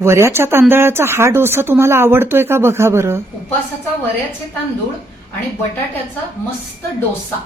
वऱ्याच्या तांदळाचा हा डोसा तुम्हाला आवडतोय का बघा बरं? उपासाचा वऱ्याचे तांदूळ आणि बटाट्याचा मस्त डोसा.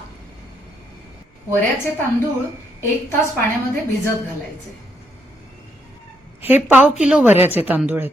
वऱ्याचे तांदूळ एक तास पाण्यामध्ये भिजत घालायचे. हे पाव किलो वऱ्याचे तांदूळ आहेत.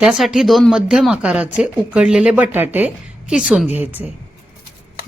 त्यासाठी दोन मध्यम आकाराचे उकडलेले बटाटे किसून घ्यायचे.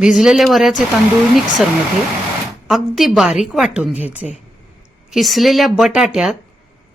भिजलेले वऱ्याचे तांदूळ मिक्सरमध्ये अगदी बारीक वाटून घ्यायचे. किसलेल्या बटाट्यात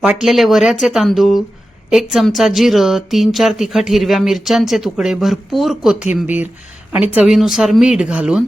वाटलेले वऱ्याचे तांदूळ एक चमचा जिरं तीन चार तिखट हिरव्या मिरच्यांचे तुकडे भरपूर कोथिंबीर आणि चवीनुसार मीठ घालून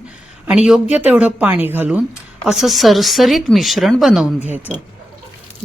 आणि योग्य तेवढं पाणी घालून असं सरसरीत मिश्रण बनवून घ्यायचं.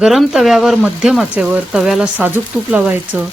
गरम तव्यावर मध्यम आचेवर तव्याला साजूक तूप लावायचं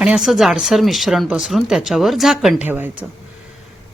आणि असं जाडसर मिश्रण पसरून त्याच्यावर झाकण ठेवायचं.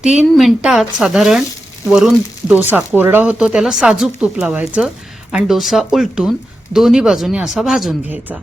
तीन मिनिटात साधारण वरून डोसा कोरडा होतो त्याला साजूक तूप लावायचं आणि डोसा उलटून दोन्ही बाजूनी असा भाजून घ्यायचा.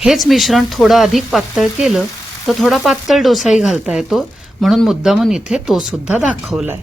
हेच मिश्रण थोडं अधिक पातळ केलं तर थोडा पातळ डोसाही घालता येतो म्हणून मुद्दामून इथे तो सुद्धा दाखवलाय.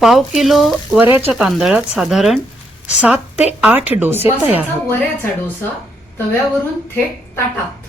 पाव किलो वऱ्याच्या तांदळात साधारण सात ते आठ डोसे तयार वऱ्याचा डोसा तव्यावरून थेट ताटात.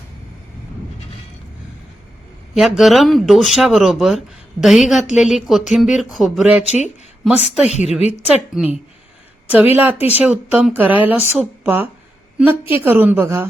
या गरम डोशाबरोबर दही घातलेली कोथिंबीर खोबऱ्याची मस्त हिरवी चटणी. चवीला अतिशय उत्तम करायला सोप्पा नक्की करून बघा.